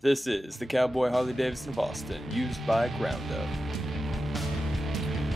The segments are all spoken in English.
This is the Cowboy Harley Davidson of Austin, used by Roundup.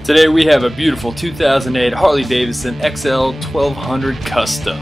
Today we have a beautiful 2008 Harley Davidson XL 1200 Custom.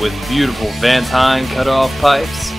With beautiful Vance Hine cut-off pipes,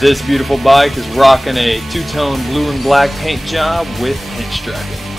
This beautiful bike is rocking a two-tone blue and black paint job with paint striping.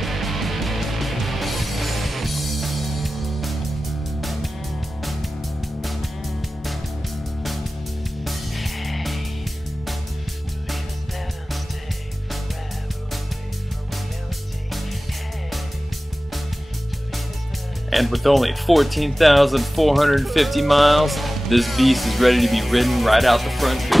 And with only 14,450 miles, this beast is ready to be ridden right out the front door.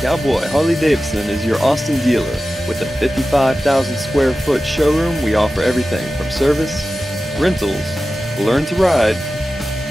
Cowboy Harley Davidson is your Austin dealer. With a 55,000 square foot showroom, we offer everything from service, rentals, learn to ride,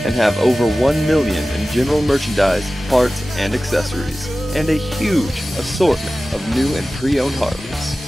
and have over 1 million in general merchandise, parts, and accessories, and a huge assortment of new and pre-owned Harleys.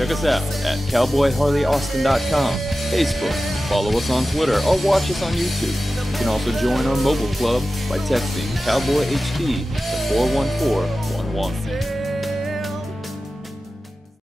Check us out at cowboyharleyaustin.com, Facebook, follow us on Twitter, or watch us on YouTube. You can also join our mobile club by texting Cowboy HD to 41411.